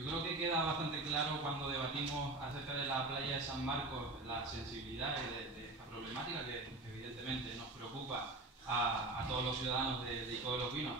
Yo creo que queda bastante claro cuando debatimos acerca de la playa de San Marcos la sensibilidad de, esta problemática que evidentemente nos preocupa a, todos los ciudadanos de, de Ico de los Vinos.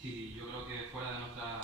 Y yo creo que fuera de, nuestra,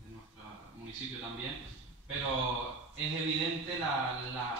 de nuestro municipio también, pero es evidente la,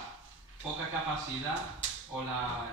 poca capacidad o la,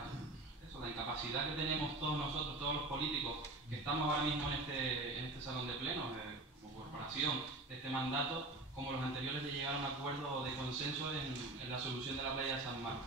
la incapacidad que tenemos todos nosotros, todos los políticos que estamos ahora mismo en este, en este salón de pleno, eh, como corporación de este mandato, como los anteriores de llegar a un acuerdo de consenso en, la solución de la playa de San Marcos.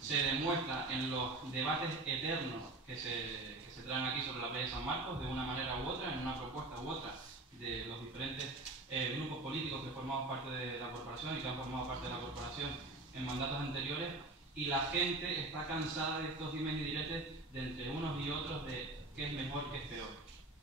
Se demuestra en los debates eternos que se, que traen aquí sobre la playa de San Marcos, de una manera u otra, en una propuesta u otra, de los diferentes eh, grupos políticos que formamos parte de la corporación y que han formado parte de la corporación en mandatos anteriores, y la gente está cansada de estos dimes y diretes de entre unos y otros de qué es mejor, qué es peor.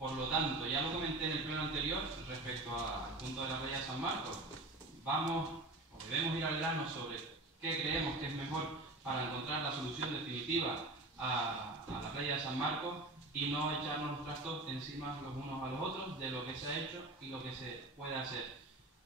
Por lo tanto, ya lo comenté en el pleno anterior respecto al punto de la playa de San Marcos, vamos o debemos ir al grano sobre qué creemos que es mejor para encontrar la solución definitiva a, la playa de San Marcos y no echarnos los trastos encima los unos a los otros de lo que se ha hecho y lo que se puede hacer.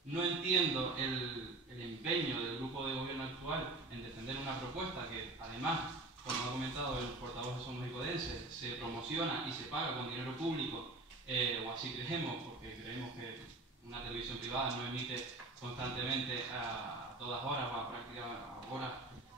No entiendo el empeño del grupo de gobierno actual en defender una propuesta que además, como ha comentado el portavoz de Somos Icodense, se promociona y se paga con dinero público, eh, o así creemos, porque creemos que una televisión privada no emite constantemente a, todas horas o a prácticamente a horas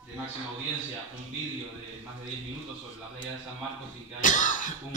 de máxima audiencia un vídeo de más de 10 minutos sobre la playa de San Marcos sin que haya un,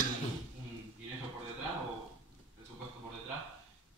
un dinero por detrás o presupuesto por detrás.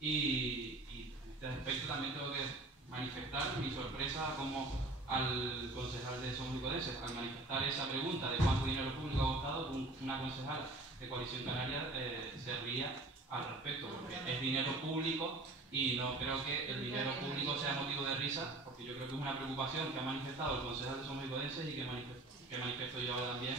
Y, y, en este aspecto también tengo que manifestar mi sorpresa como al concejal de Somos al manifestar esa pregunta de cuánto dinero público ha costado, una concejal de Coalición Canaria eh, se ría al respecto, porque es dinero público y no creo que el dinero público sea motivo de risa, porque yo creo que es una preocupación que ha manifestado el concejal de Somos Icodenses y que, manifiesto, que manifiesto yo ahora también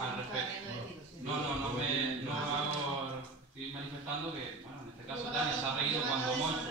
al respecto. No, no, no me no hago, estoy manifestando que, bueno, en este caso Tania se ha reído cuando Moncho...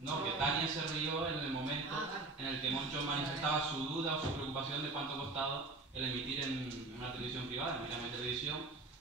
No, que Tania se rió en el momento ah, en el que Moncho manifestaba su duda o su preocupación de cuánto ha costado el emitir en una televisión privada, en mi Televisión,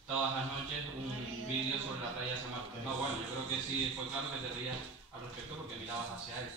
todas las noches un vídeo sobre la playa de San Marcos. No, bueno, yo creo que sí fue claro que te rías al respecto porque mirabas hacia él.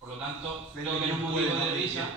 Por lo tanto, creo que no es motivo de risa,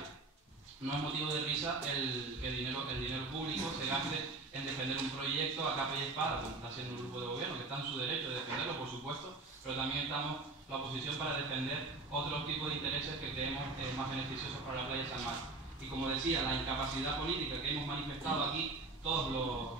no es motivo de risa el que el dinero, el dinero público se gaste en defender un proyecto a capa y espada, como está haciendo un grupo de gobierno, que está en su derecho de defenderlo, por supuesto, pero también estamos la oposición para defender otros tipos de intereses que creemos eh, más beneficiosos para la playa de San Marcos. Y como decía, la incapacidad política que hemos manifestado aquí todos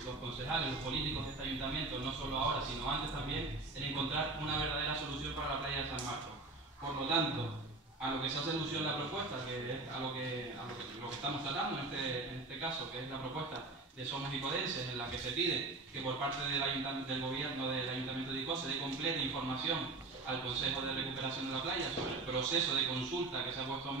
los, concejales, los políticos de este ayuntamiento, no solo ahora, sino antes también, en encontrar una verdadera solución para la playa de San Marcos. Por lo tanto, a lo que se hace alusión la propuesta, que es a lo que, a lo que, lo que estamos tratando en este, en este caso, que es la propuesta de Somos Icodenses, en la que se pide que por parte del, ayuntamiento, del gobierno del Ayuntamiento de Ico se dé completa información al Consejo de Recuperación de la Playa sobre el proceso de consulta que se ha puesto en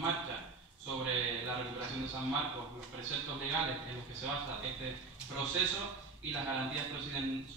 marcha sobre la recuperación de San Marcos, los preceptos legales en los que se basa este proceso y las garantías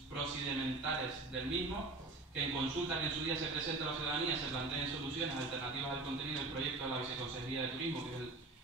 procedimentales del mismo, que en consulta que en su día se presenta a la ciudadanía se planteen soluciones alternativas al contenido del proyecto de la Viceconsejería de Turismo, que es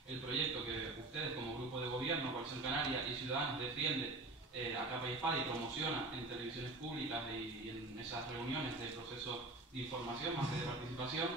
el, proyecto que ustedes como grupo de gobierno, Coalición Canaria y Ciudadanos defienden eh, a capa y espada y promociona en televisiones públicas y, y en esas reuniones de proceso de información más que de participación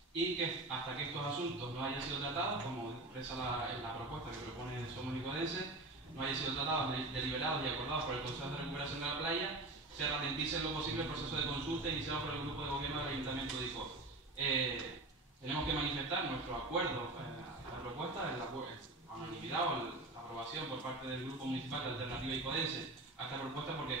y que hasta que estos asuntos no hayan sido tratados, como expresa la, la propuesta que propone Somos Nicodenses, no hayan sido tratados, deliberados y acordados por el Consejo de Recuperación de la Playa, se ralentice en lo posible el proceso de consulta iniciado por el Grupo de Gobierno del Ayuntamiento de ICO. Eh, tenemos que manifestar nuestro acuerdo eh, a esta propuesta, la, unanimidad o la aprobación por parte del Grupo Municipal de Alternativa Icodense a esta propuesta porque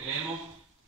creemos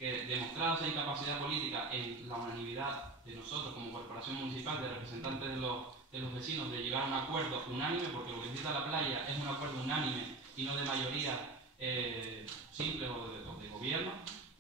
que demostrada esa incapacidad política en la unanimidad de nosotros como corporación municipal, de representantes de los, de los vecinos, de llegar a un acuerdo unánime, porque lo que necesita la playa es un acuerdo unánime y no de mayoría eh, simple o de, gobierno.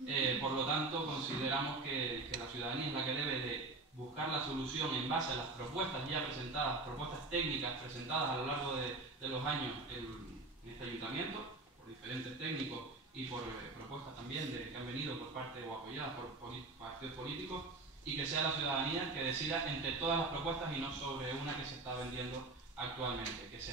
Eh, por lo tanto, consideramos que, la ciudadanía es la que debe de buscar la solución en base a las propuestas ya presentadas, propuestas técnicas presentadas a lo largo de, los años en, este ayuntamiento, por diferentes técnicos y por eh, propuestas también de, que han venido por parte o apoyadas por partidos políticos y que sea la ciudadanía que decida entre todas las propuestas y no sobre una que se está vendiendo actualmente. Que se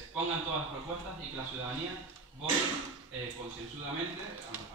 expongan todas las propuestas y que la ciudadanía vote eh, concienzudamente,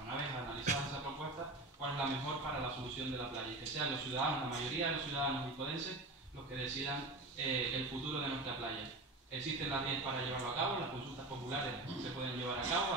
una vez analizadas esas propuestas, cuál es la mejor para la solución de la playa. Y que sean los ciudadanos, la mayoría de los ciudadanos nicodenses, los que decidan eh, el futuro de nuestra playa. Existen las vías para llevarlo a cabo, las consultas populares se pueden llevar a cabo,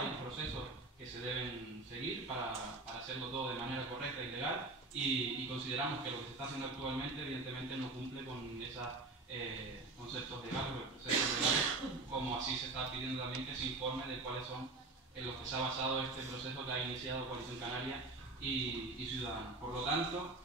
se deben seguir para, para hacerlo todo de manera correcta y legal y, consideramos que lo que se está haciendo actualmente evidentemente no cumple con esos eh, conceptos legales legales, como así se está pidiendo también que se informe de cuáles son en los que se ha basado este proceso que ha iniciado Coalición Canaria y, y Ciudadanos. Por lo tanto,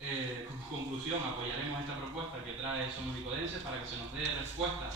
eh, como conclusión, apoyaremos esta propuesta que trae Somos Vicodenses para que se nos dé respuesta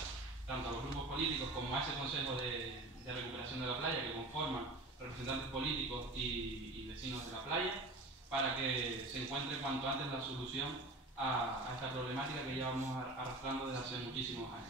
tanto a los grupos políticos como a ese Consejo de, Recuperación de la Playa que conforman representantes políticos y, vecinos de la playa, para que se encuentre cuanto antes la solución a, a esta problemática que llevamos arrastrando desde hace muchísimos años.